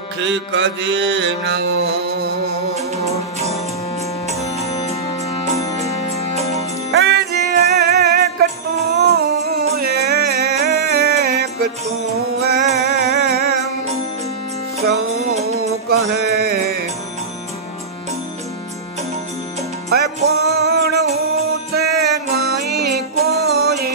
દુખી કદી ન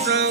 સૌ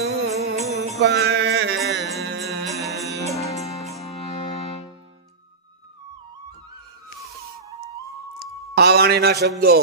આ વાણીના શબ્દો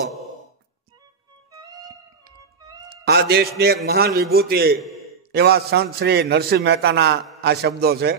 આ દેશની એક મહાન વિભૂતિ એવા સંત શ્રી નરસિંહ મહેતાના આ શબ્દો છે.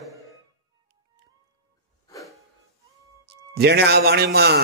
જેણે આ વાણીમાં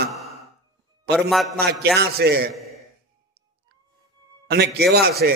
પરમાત્મા ક્યાં છે અને કેવા છે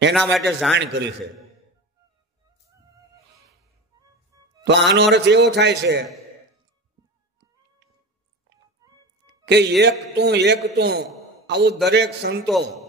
એના માટે જાણ કરી છે. તો આનો અર્થ એવો થાય છે કે એક તું એક તું આવું દરેક સંતો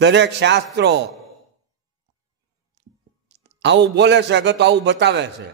દરેક શાસ્ત્રો આવું બોલે છે, અગર તો આવું બતાવે છે.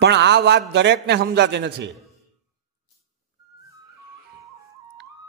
પણ આ વાત દરેકને સમજાતી નથી.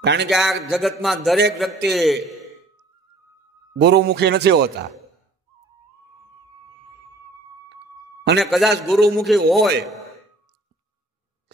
કારણ કે આ જગતમાં દરેક વ્યક્તિ ગુરુમુખી નથી હોતા. અને કદાચ ગુરુમુખી હોય,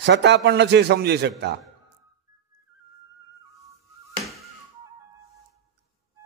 છતાં પણ નથી સમજી શકતા.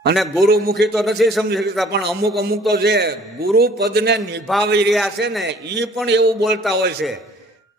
અને ગુરુમુખી તો નથી સમજી શકતા પણ અમુક અમુક તો જે ગુરુ પદને નિભાવી રહ્યા છે ને એ પણ એવું બોલતા હોય છે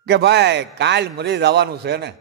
કે ભાઈ, કાલ મરી જવાનું છે ને.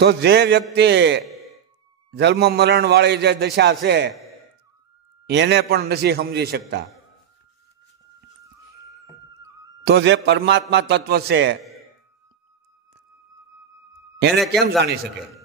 તો જે વ્યક્તિ જન્મ મરણ વાળી જે દશા છે, એને પણ નથી સમજી શકતા. તો જે પરમાત્મા તત્વ છે, એને કેમ જાણી શકે?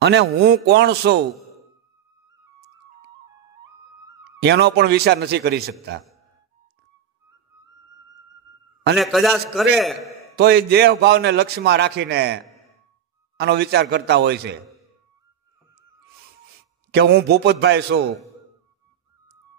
અને હું કોણ છું? એનો પણ વિચાર નથી કરી શકતા. અને કદાચ કરે તો એ દેહ ભાવને લક્ષ્યમાં રાખીને આનો વિચાર કરતા હોય છે. કે હું ભૂપતભાઈ છું,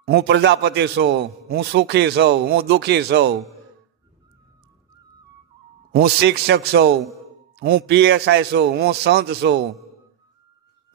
હું પ્રજાપતિ છું, હું સુખી છું, હું દુઃખી છું, હું શિક્ષક છું, હું પીએસઆઈ છું, હું સંત છું.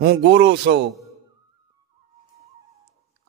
હું ગુરુ છું.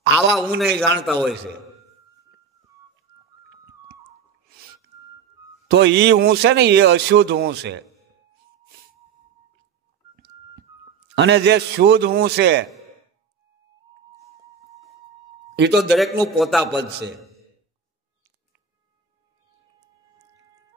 આવા હું નહીં જાણતા હોય છે. તો એ હું છે ને એ અશુદ્ધ હું છે. અને જે શુદ્ધ હું છે એ તો દરેકનું પોતા પદ છે.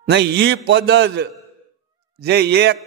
નહીં ઈ પદ જ જે એક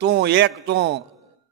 તું એક તું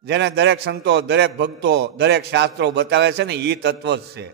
જેને દરેક સંતો, દરેક ભક્તો, દરેક શાસ્ત્રો બતાવે છે ને એ તત્વ જ છે.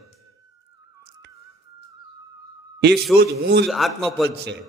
એ શુદ્ધ, હું જ આત્મપદ છે.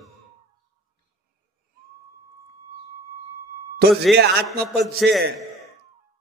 તો જે આત્મપદ છે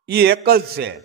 એ એક જ છે.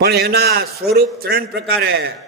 પણ એના સ્વરૂપ ત્રણ પ્રકારે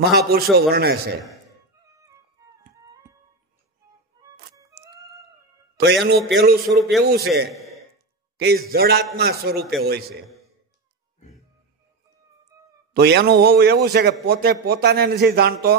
મહાપુરુષો વર્ણે છે. તો એનું પેલું સ્વરૂપ એવું છે કે જળાત્મા સ્વરૂપે હોય છે. તો એનું હોવું એવું છે કે પોતે પોતાને નથી જાણતો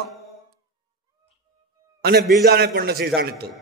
અને બીજાને પણ નથી જાણતું.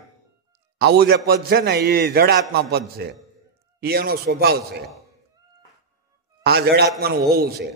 આવું જે પદ છે ને એ જડાત્મા પદ છે. એ એનો સ્વભાવ છે. આ જડાત્માનું હોવું છે.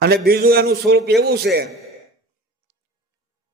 અને બીજું એનું સ્વરૂપ એવું છે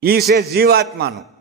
ઈ છે જીવાત્માનું.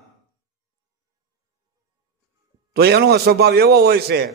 તો એનો સ્વભાવ એવો હોય છે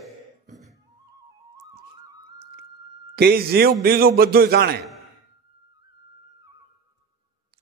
કે જીવ બીજું બધું જાણે.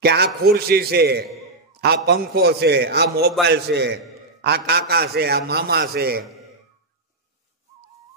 કે આ ખુરશી છે, આ પંખો છે, આ મોબાઈલ છે, આ કાકા છે, આ મામા છે.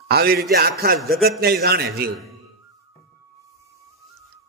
આવી રીતે આખા જગતને જાણે જીવ.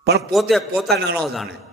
પણ પોતે પોતાને ન જાણે.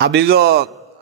આ બીજો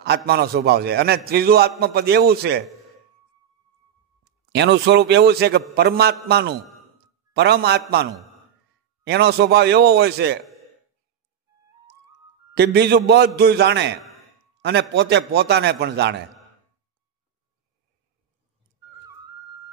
આત્માનો સ્વભાવ છે. અને ત્રીજું આત્મપદ એવું છે, એનું સ્વરૂપ એવું છે કે પરમાત્માનું, પરમ આત્માનું. એનો સ્વભાવ એવો હોય છે કે બીજું બધું જાણે અને પોતે પોતાને પણ જાણે.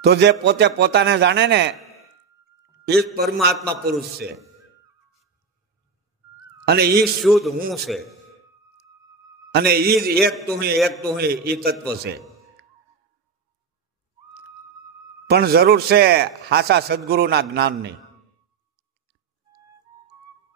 તો જે પોતે પોતાને જાણે ને, એ પરમાત્મા પુરુષ છે. અને એ શુદ્ધ હું છે. અને એ જ એક તુહી એક તુહી એ તત્વ છે. પણ જરૂર છે હાસા સદગુરુના જ્ઞાનની.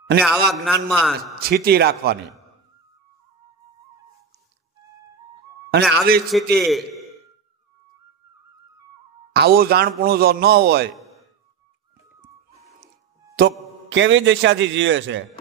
અને આવા જ્ઞાનમાં સ્થિતિ રાખવાની. અને આવી સ્થિતિ આવું જાણપણું જો ન હોય, તો કેવી દિશાથી જીવે છે?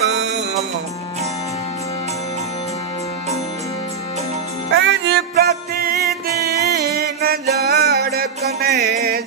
માંગતો એ જ પ્રતિદિન ધડકને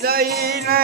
જઈને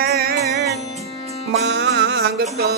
માંગતો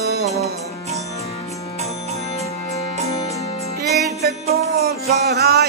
ઈશ તું સહાય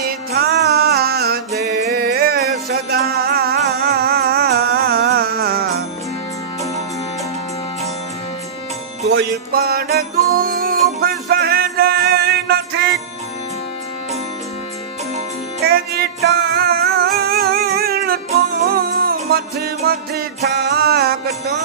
મથી મથી થાકતો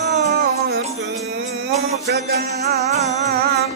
સદા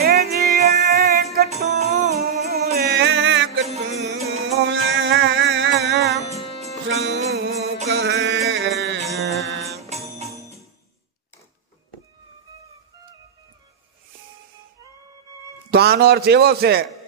એ જી એક તું એક તું કહે? તો આનો અર્થ એવો છે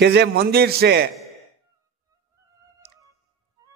કે જે મંદિર છે,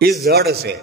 એ જડ છે.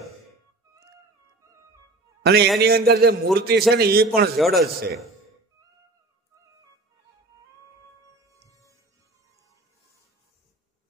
અને એની અંદર જે મૂર્તિ છે ને એ પણ જડ જ છે.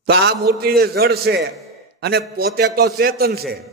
તો આ મૂર્તિ જે જડ છે, અને પોતે તો ચેતન છે.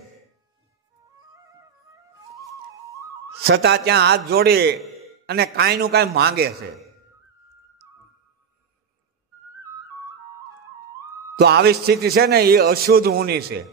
છતાં ત્યાં હાથ જોડી અને કાંઈ નું કાંઈ માંગે છે. તો આવી સ્થિતિ છે ને એ અશુદ્ધ ઊની છે.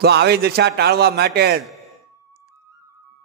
તો આવી દશા ટાળવા માટે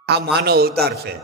આ માનવ અવતાર છે.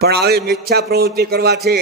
પણ આવી મિથ્યા પ્રવૃત્તિ કરવાથી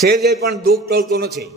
સેજે પણ દુઃખ ટળતું નથી.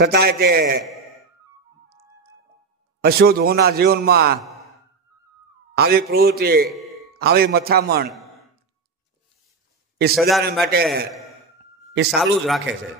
છતાંય તે અશુદ્ધ હોના જીવનમાં આવી પ્રવૃત્તિ, આવી મથામણ એ સદાને માટે એ સારું જ રાખે છે.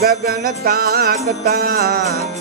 ગગન તાકતા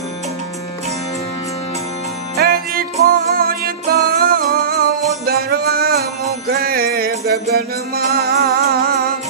કોરિતા ઉદરવા મુખે ગગનમાં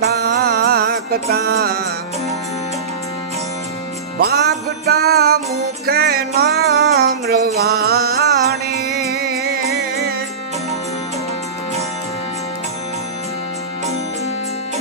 તાકતા વાગતા મુખે નામ રવાણી.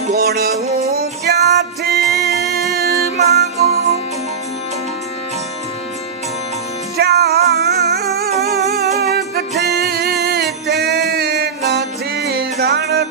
કોણ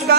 જ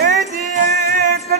એક एक એક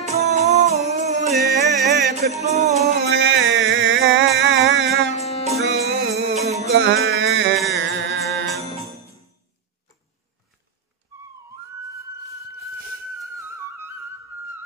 एक तू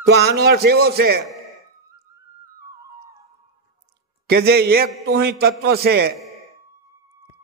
તો આનો અર્થ એવો છે કે જે એક તુહી તત્વ છે,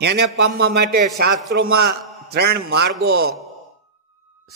એને પામવા માટે શાસ્ત્રોમાં ત્રણ માર્ગો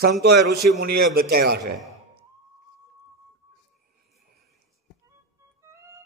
સંતોએ, ઋષિ મુનિઓએ બતાવ્યા છે.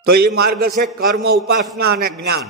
તો એ માર્ગ છે કર્મ, ઉપાસના અને જ્ઞાન.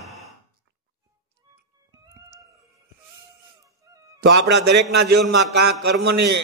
તો આપણા દરેકના જીવનમાં કાં કર્મની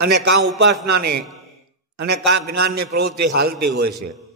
અને કાં ઉપાસનાની અને કાં જ્ઞાનની પ્રવૃત્તિ હાલતી હોય છે.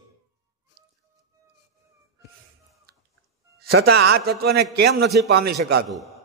છતાં આ તત્વને કેમ નથી પામી શકાતું?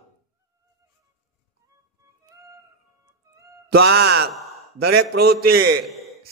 તો આ દરેક પ્રવૃત્તિ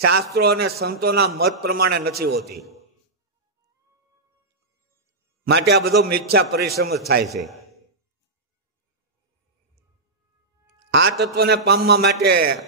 શાસ્ત્રો અને સંતોના મત પ્રમાણે નથી હોતી. માટે આ બધો મિથ્યા પરિશ્રમ જ થાય છે. આ તત્વને પામવા માટે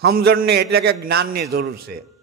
સમજણની એટલે કે જ્ઞાનની જરૂર છે.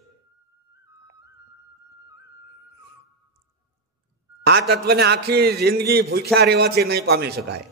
આ તત્વને આખી જિંદગી ભૂખ્યા રહેવાથી નહીં પામી શકાય.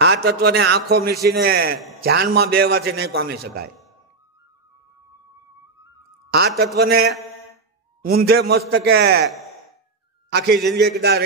આ તત્વને આંખો મીસીને ધ્યાનમાં બેવાથી નહીં પામી શકાય. આ તત્વને ઊંધે મસ્તકે આખી જિંદગી કદાચ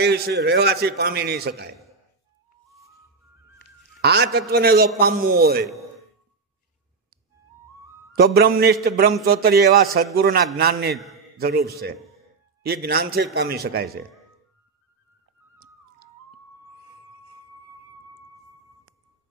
રહેવાથી પામી નહીં શકાય. આ તત્વને જો પામવું હોય, તો બ્રહ્મનિષ્ઠ બ્રહ્મચોતરી એવા સદગુરુના જ્ઞાનની જરૂર છે. એ જ્ઞાનથી જ પામી શકાય છે.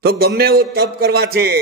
તો ગમે એવું તપ કરવાથી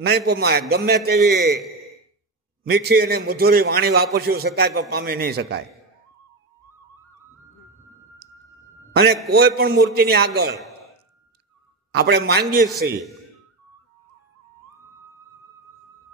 નહીં પમાય, ગમે તેવી મીઠી અને મધુરી વાણી વાપરશું શકાય પણ પામી નહીં શકાય. અને કોઈ પણ મૂર્તિની આગળ આપણે માંગીએ છીએ,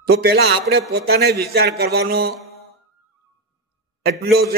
તો પેલા આપણે પોતાને વિચાર કરવાનો એટલો જ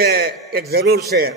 એક જરૂર છે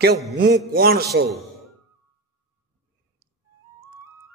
કે હું કોણ છું?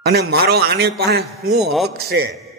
અને મારો આની પાસે શું હક છે?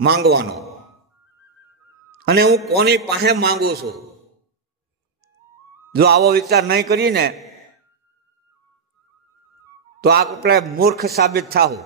માંગવાનો. અને હું કોની પાસે માંગુ છું? જો આવો વિચાર નહીં કરીને, તો આપણે મૂર્ખ સાબિત થાવું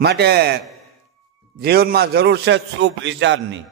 માટે જીવનમાં જરૂર છે શુભ વિચારની.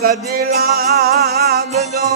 કદી લાગજો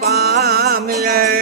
પામીએ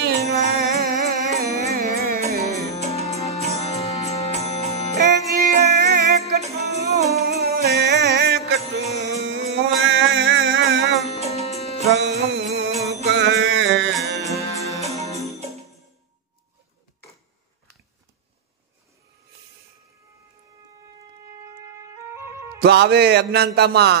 આવે અજ્ઞાનતામાં,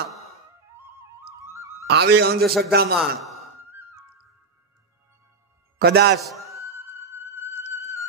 આવે અંધશ્રદ્ધામાં, કદાચ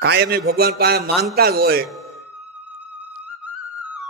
કાયમી ભગવાન પાસે માંગતા જ હોય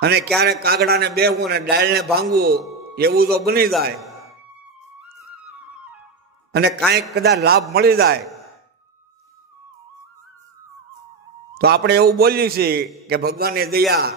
અને ક્યારેક કાગડાને બેહવું ને ડાળને ભાંગવું, એવું તો બની જાય. અને કાંઈક કદાચ લાભ મળી જાય. તો આપણે એવું બોલીએ છીએ કે ભગવાનની દયા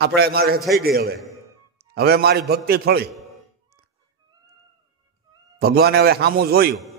આપણે મારે થઈ ગઈ હવે. હવે મારી ભક્તિ ફળી. ભગવાને હવે સામું જોયું.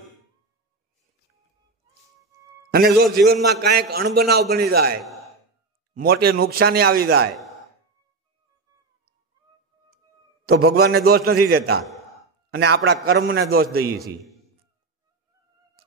અને જો જીવનમાં કાંઈક અણબનાવ બની જાય, મોટી નુકસાની આવી જાય, તો ભગવાનને દોષ નથી દેતા. અને આપણા કર્મને દોષ દઈએ છીએ.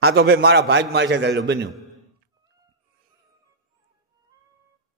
આ તો ભાઈ મારા ભાગમાં છે બન્યું.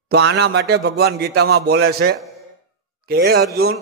તો આના માટે ભગવાન ગીતામાં બોલે છે કે, હે અર્જુન,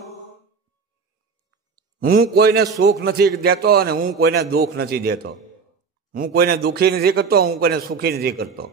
હું કોઈને સુખ નથી દેતો અને હું કોઈને દુઃખ નથી દેતો. હું કોઈને દુઃખી નથી કરતો, હું કોઈને સુખી નથી કરતો.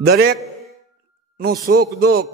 દરેકનું સુખ દુઃખ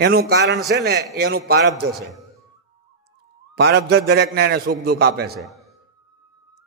એનું કારણ છે ને એનું પારબ્ધ છે. પારબ્ધ દરેકને એને સુખ દુઃખ આપે છે.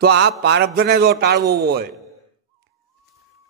તો આ પારબ્ધને જો ટાળવું હોય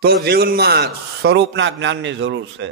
તો જીવનમાં સ્વરૂપના જ્ઞાનની જરૂર છે.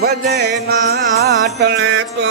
ભજે નાટણે તો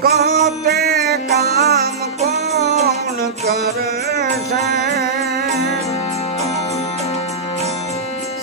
કહો તે કામ કોણ કરશે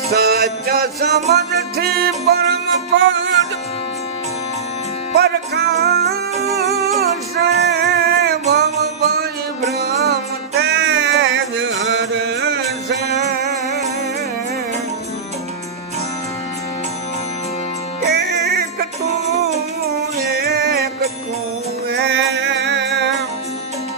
સત્ય સમજથી પરમ પદ પરખાશે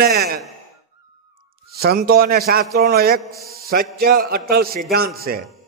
અને સંતો અને શાસ્ત્રોનો એક સત્ય અટલ સિદ્ધાંત છે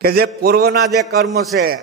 કે જે પૂર્વના જે કર્મ છે,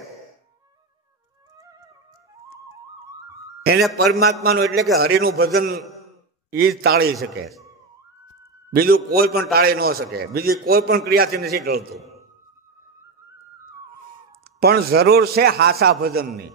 એને પરમાત્માનું એટલે કે હરિનું ભજન એ જ ટાળી શકે. બીજું કોઈ પણ ટાળી ન શકે. બીજી કોઈ પણ ક્રિયાથી નથી ટળતું. પણ જરૂર છે હાસા ભજનની.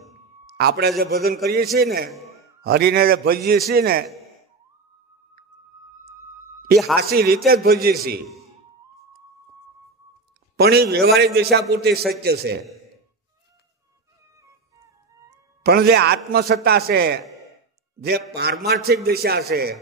આપણે જે ભજન કરીએ છીએ ને હરિને ભજીએ છીએ ને, એ હાસી રીતે જ ભજીએ છીએ. પણ એ વ્યવહારિક દિશા પૂરતી સત્ય છે. પણ જે આત્મસત્તા છે, જે પારમાર્થિક દિશા છે,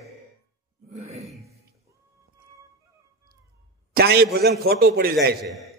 ત્યાં એ ભજન ખોટું પડી જાય છે.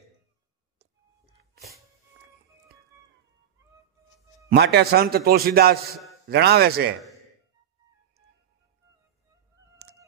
માટે સંત તુલસીદાસ જણાવે છે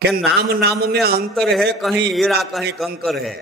કે નામ નામ મેં અંતર હે કહી હીરા કહી કંકર હે.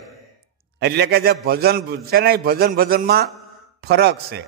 એટલે કે જે ભજન છે ને ભજન ભજનમાં ફરક છે.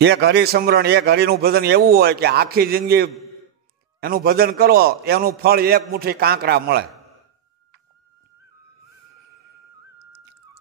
એક હરિસમરણ, એક હરિનું ભજન એવું હોય કે આખી જિંદગી એનું ભજન કરો, એનું ફળ એક મુઠ્ઠી કાંકરા મળે.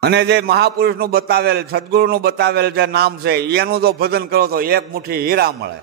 અને જે મહાપુરુષનું બતાવેલ, સદગુરુનું બતાવેલ જે નામ છે, એનું તો ભજન કરો તો એક મુઠ્ઠી હીરા મળે.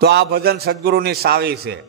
તો આ ભજન સદગુરુની સાવી છે.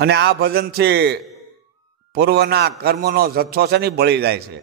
અને આ ભજનથી પૂર્વના કર્મનો જથ્થો છે ને બળી જાય છે.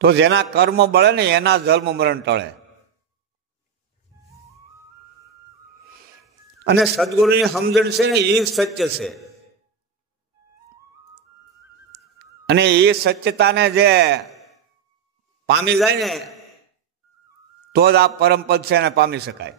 તો જેના કર્મ બળે ને એના જન્મ મરણ ટળે. અને સદગુરુની સમજણ છે ને એ સત્ય છે. અને એ સત્યતાને જે પામી જાય ને, તો જ આ પરમપદ છે એને પામી શકાય.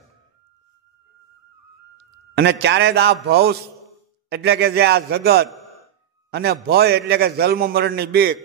અને ત્યારે જ આ ભવ એટલે કે જે આ જગત, અને ભય એટલે કે જન્મ મરણની બીક,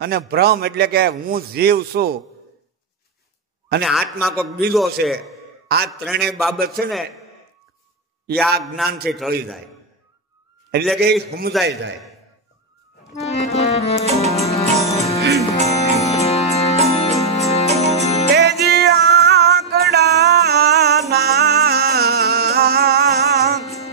અને ભ્રમ એટલે કે હું જીવ છું, અને આત્મા કોઈક બીજો છે, આ ત્રણેય બાબત છે ને એ આ જ્ઞાનથી ટળી જાય. એટલે કે સમજાઈ જાય.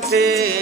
તેજી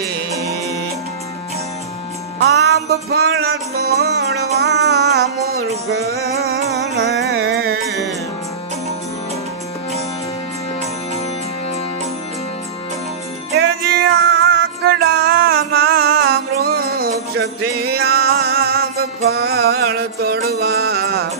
ફળ તોડવા.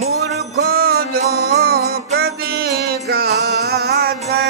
મૂર્ખો જો કદી કાજે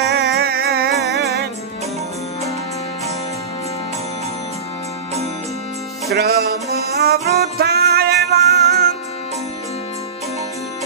શ્રમ વૃથાયેલા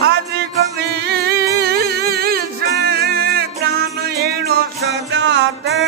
આજે કવિ છે જ્ઞાનહીણો સદા તે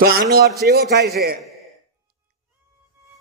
તું આનો અર્થ એવો થાય છે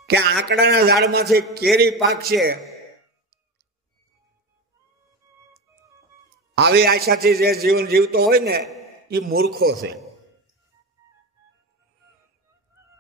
કે આંકડાના ઝાડમાંથી કેરી પાકશે આવી આશાથી જે જીવન જીવતો હોય ને એ મૂર્ખો છે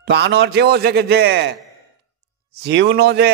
તો આનો અર્થ એવો છે કે જે જીવનો જે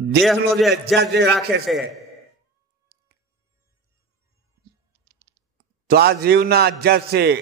દેહનો જે અધ્યાસ જે રાખે છે, તો આ જીવના અધ્યાસથી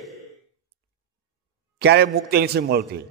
ક્યારે મુક્તિ નથી મળતી.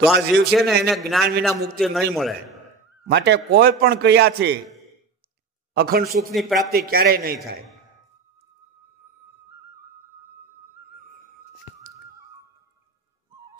તો આ જીવ છે ને એને જ્ઞાન વિના મુક્તિ નહીં મળે. માટે કોઈ પણ ક્રિયાથી અખંડ સુખની પ્રાપ્તિ ક્યારેય નહીં થાય.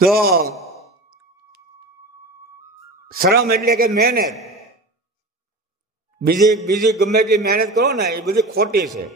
તો શ્રમ એટલે કે મહેનત. બીજી બીજી ગમે એટલી મહેનત કરો ને, એ બધી ખોટી છે.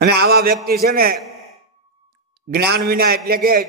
અને આવા વ્યક્તિ છે ને, જ્ઞાન વિના એટલે કે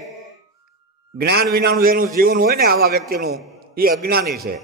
જ્ઞાન વિનાનું જેનું જીવન હોય ને આવા વ્યક્તિનું, એ અજ્ઞાની છે.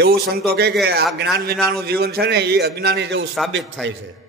એવું સંતો કે આ જ્ઞાન વિનાનું જીવન છે ને, એ અજ્ઞાની જેવું સાબિત થાય છે.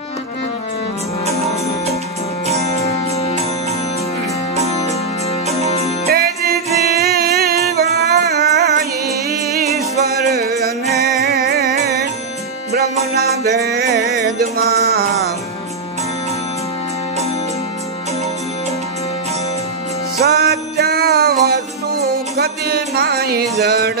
કદી જડ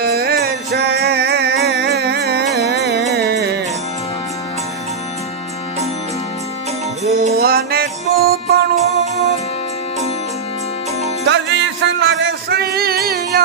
છે. હું અને તું પણ તજીશ નરસૈયા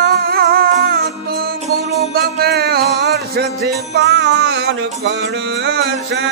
તું ગુરુ ગમે હર્ષથી પાર કરશે.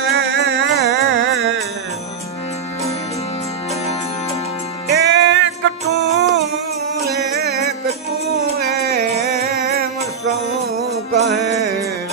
સૌ કહે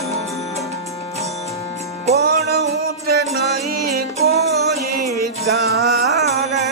કોણ હું તે નહીં કોઈ વિચારે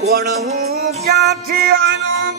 કોણ હું ક્યાંથી આવ્યો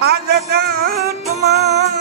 આ જગતમાં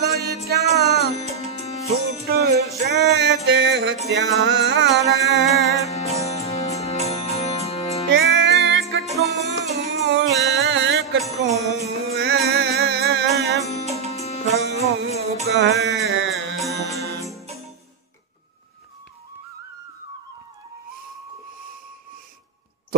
જઈ ક્યાં છૂટશે દેહ ત્યારે તો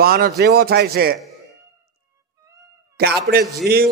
આનો એવો થાય છે કે આપણે જીવ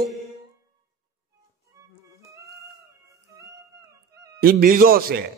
એ બીજો છે.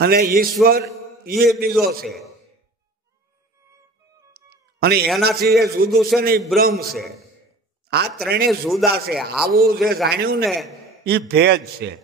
અને ઈશ્વર એ બીજો છે. અને એનાથી જે જુદું છે ને એ બ્રહ્મ છે. આ ત્રણેય જુદા છે. આવું જે જાણ્યું ને એ ભેદ છે.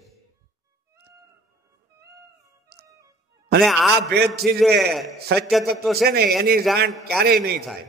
અને આ ભેદથી જે સત્ય તત્વ છે ને એની જાણ ક્યારેય નહીં થાય.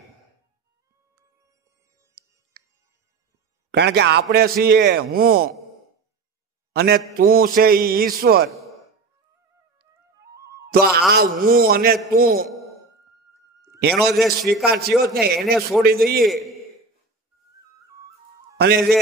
કારણ કે આપણે છીએ હું અને તું છે એ ઈશ્વર. તો આ હું અને તું એનો જે સ્વીકાર થયો ને એને છોડી દઈએ. અને જે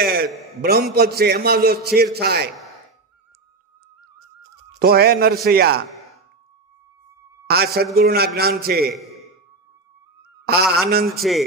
બ્રહ્મપદ છે, એમાં જો સ્થિર થાય, તો હે નરસિયા આ સદગુરુના જ્ઞાન છે, આ આનંદ છે,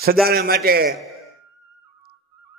સદાને માટે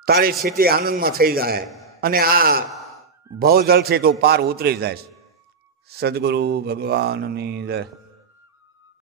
તારી સ્થિતિ આનંદમાં થઈ જાય અને આ ભવજલથી તું પાર ઉતરી જાય. સદગુરુ ભગવાનની જય